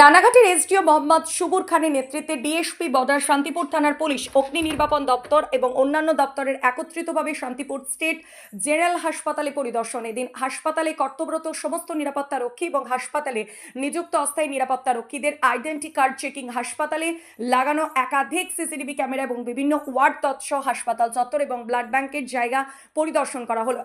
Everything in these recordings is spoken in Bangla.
রানাঘাটের এসডিও মোহাম্মদ সুবুর খানের নেতৃত্বে ডিএসপি বর্ডার শান্তিপুর থানার পুলিশ, অগ্নি নির্বাপন দপ্তর এবং অন্যান্য দপ্তরের একত্রিতভাবে শান্তিপুর স্টেট জেনারেল হাসপাতালে পরিদর্শন। এদিন হাসপাতালে কর্তব্যরত সমস্ত নিরাপত্তা রক্ষী এবং হাসপাতালে নিযুক্ত অস্থায়ী নিরাপত্তা রক্ষীদের আইডেন্টি কার্ড চেকিং হাসপাতালে লাগানো একাধিক সিসিটিভি ক্যামেরা এবং বিভিন্ন ওয়ার্ড তৎসহ হাসপাতাল চত্বর এবং ব্লাড ব্যাংকের জায়গা পরিদর্শন করা হলো।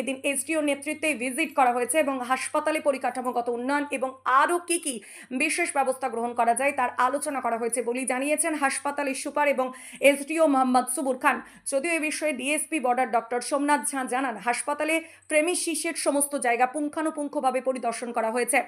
এদিন এসডিও নেতৃত্বে ভিজিট করা হয়েছে এবং হাসপাতালে পরিকাঠামোগত উন্নয়ন এবং আরও কি কি বিশেষ ব্যবস্থা গ্রহণ করা যায়, তার আলোচনা করা হয়েছে বলেই জানিয়েছেন হাসপাতালের সুপার এবং এসডিও মোহাম্মদ সুবুর খান। যদিও এ বিষয়ে DSP border doctor Somnath Jha জানান, হাসপাতালে প্রেমিসিসের সমস্ত জায়গা পুঙ্খানুপুঙ্খভাবে পরিদর্শন করা হয়েছে।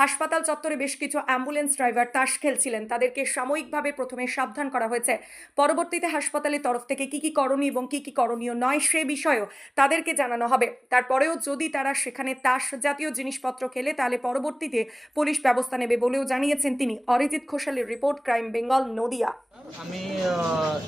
হাসপাতাল চত্বরে বেশ কিছু অ্যাম্বুলেন্স ড্রাইভার তাস খেলছিলেন। তাদেরকে সাময়িকভাবে প্রথমে সাবধান করা হয়েছে। পরবর্তীতে হাসপাতালের তরফ থেকে কি কি করণীয় এবং কি কি করণীয় নয় সে বিষয়েও তাদেরকে জানানো হবে। তারপরেও যদি তারা সেখানে তাস জাতীয় জিনিসপত্র খেলে, তাহলে পরবর্তীতে পুলিশ ব্যবস্থা নেবে বলেও জানিয়েছেন তিনি। অরিজিৎ ঘোষালের রিপোর্ট ক্রাইম বেঙ্গল নদিয়া। আমি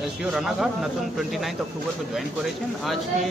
এসডিও রানাঘাট নতুন টোয়েন্টি নাইন্থ অক্টোবরকে জয়েন করেছেন আজকে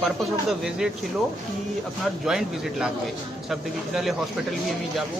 পারপাস অফ দ্য ভিজিট ছিল কি আপনার জয়েন্ট ভিজিট লাগবে সাব ডিভিশনালি হসপিটালে আমি যাব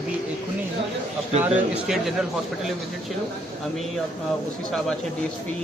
আমি এক্ষুনি আপনার স্টেট জেনারেল হসপিটালে ভিজিট ছিল আমি ওসি সাহেব আছে ডিএসপি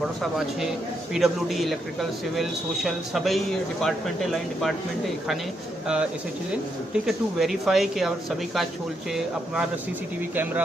বড় সাহেব আছে পিডব্লিউডি ইলেকট্রিক্যাল সিভিল সোশ্যাল সবাই ডিপার্টমেন্টে লাইন ডিপার্টমেন্টে এখানে আহ, এসেছিলেন ঠিক আছে টু ভেরিফাই কি আর সবই কাজ চলছে আপনার সিসিটিভি ক্যামেরা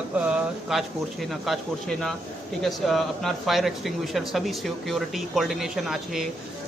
কাজ করছে না কাজ করছে না ঠিক আছে আহ, আপনার ফায়ার এক্সটিংগুইশার সবই সিকিউরিটি কোঅর্ডিনেশন আছে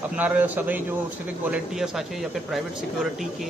আপনার সবাই जो सिविक वॉलेंटियर्स আছে या फिर प्राइवेट सिक्योरिटी के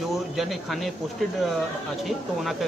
जो जन এখানে পোস্টেড আছে তো ওনাকে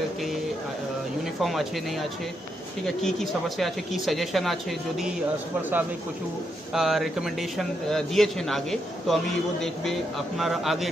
ইউনিফর্ম আছে নেই আছে ঠিক আছে কী কী সমস্যা আছে কী সাজেশন আছে যদি সুপার সাহেব কিছু রেকমেন্ডেশন দিয়েছেন আগে তো আমি वो দেখবে আপনার আগে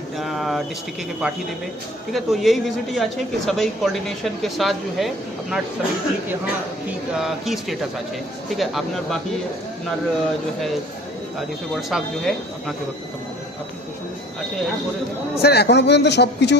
ডিস্ট্রিক্টকে পাঠিয়ে দেবে ঠিক है तो यही विजिट ही আছে कि सभी कोऑर्डिनेशन के साथ जो है अपना सभी ठीक यहाँ ठीक की स्टेटस আছে ঠিক আছে আপনার বাকি আপনার আহ, जो है ডিসি বড় সাহেব जो है আপনাকে খতম হবে স্যার এখনও পর্যন্ত সব কিছু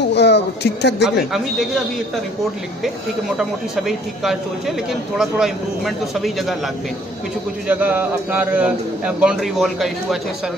ঠিকঠাক আমি দেখলেন? আমি দেখে अभी একটা রিপোর্ট লিখবে ঠিক মোটামুটি সবই ঠিক কাজ চলছে লেকিন থোড়া থোড়া ইমপ্রুভমেন্ট তো সবই জায়গা লাগবে। কিছু কিছু জায়গা আপনার বাউন্ডারি ওয়াল কা ইস্যু আছে স্যার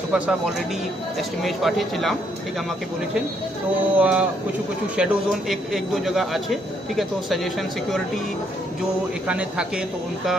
সুপার সাহেব অলরেডি এস্টিমেট পাঠিয়েছিলাম ঠিক আমাকে বলেছেন। তো কিছু কিছু শ্যাডো জোন এক এক দু জায়গা আছে ঠিক আছে তো সাজেশন সিকিউরিটি जो এখানে থাকে তো উনকা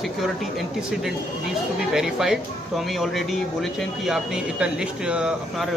security antecedent needs to be verified তো আমি অলরেডি বলেছেন কি আপনি একটা লিস্ট আপনার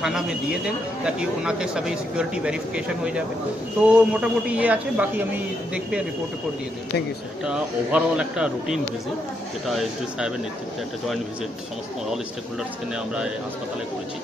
থানা মে দিয়ে দেন তাকি ওনাকে সবই সিকিউরিটি ভেরিফিকেশন হয়ে যাবে তো মোটামুটি ইয়ে আছে বাকি আমি দেখবে রিপোর্ট রিপোর্ট দিয়ে দেব থ্যাংক ইউ স্যার এটা ওভারঅল একটা রুটিন ভিজিট যেটা এসডি সাহেবের নেতৃত্বে একটা জয়েন্ট ভিজিট সমস্ত অল স্টেক হোল্ডার্সকে নিয়ে আমরা এই হাসপাতালে করেছি।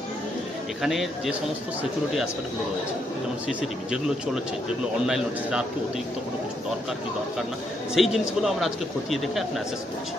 এখানে যে সমস্ত সিকিউরিটি অ্যাসপেক্টগুলো রয়েছে, যেমন সিসিটিভি যেগুলো চলেছে, যেগুলো অনলাইন হচ্ছে যার কি অতিরিক্ত কোনো কিছু দরকার কি দরকার না, সেই জিনিসগুলো আমরা আজকে খতিয়ে দেখে এখন অ্যাসেস করছি।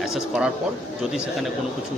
অ্যাসেস করার পর যদি সেখানে কোনো কিছু,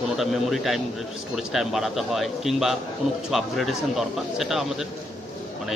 কোনোটা মেমোরি টাইম স্টোরেজ টাইম বাড়াতে হয়, কিংবা কোনো কিছু আপগ্রেডেশন দরকার, সেটা আমাদের মানে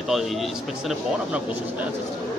ইন্সপেকশনের পর আমরা প্রসেসটা অ্যাসেস করি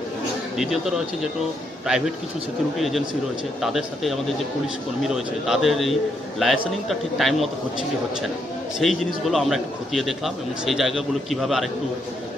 দ্বিতীয়ত রয়েছে যেটা প্রাইভেট কিছু সিকিউরিটি এজেন্সি রয়েছে, তাদের সাথে আমাদের যে পুলিশ কর্মী রয়েছে, তাদের এই লাইসেন্সিংটা ঠিক টাইম মতো হচ্ছে কি হচ্ছে না। সেই জিনিসগুলো আমরা একটু খতিয়ে দেখলাম এবং সেই জায়গাগুলো কীভাবে আরেকটু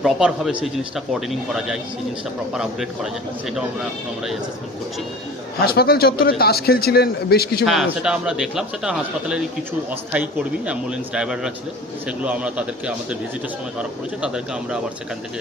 প্রপারভাবে সেই জিনিসটা কোঅর্ডিনেটিং করা যায় সেই জিনিসটা প্রপার আপগ্রেড করা যায় সেটাও আমরা এখন আমরা অ্যাসেসমেন্ট করছি। হাসপাতাল চত্বরে তাস খেলছিলেন বেশ কিছু হ্যাঁ সেটা আমরা দেখলাম সেটা হাসপাতালেরই কিছু অস্থায়ী কর্মী অ্যাম্বুলেন্স ড্রাইভাররা ছিলেন সেগুলো আমরা তাদেরকে আমাদের ভিজিটের সময় ধরা পড়েছে তাদেরকে আমরা আবার সেখান থেকে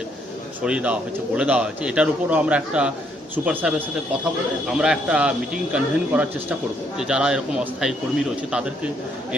সরিয়ে দেওয়া হয়েছে বলে দেওয়া হয়েছে। এটার উপরও আমরা একটা সুপার সাহেবের সাথে কথা বলে আমরা একটা মিটিং কনভেন করার চেষ্টা করব যে যারা এরকম অস্থায়ী কর্মী রয়েছে তাদেরকে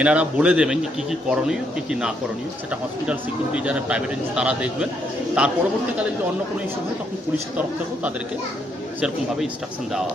এনারা বলে দেবেন যে কী কী করণীয়, কী কী না করণীয়। সেটা হসপিটাল সিকিউরিটি যারা প্রাইভেট এজেন্সি তারা দেখবেন তার পরবর্তীকালে যদি অন্য কোনো ইস্যু হয়, তখন পুলিশের তরফ থেকেও তাদেরকে সেরকমভাবে ইনস্ট্রাকশন দেওয়া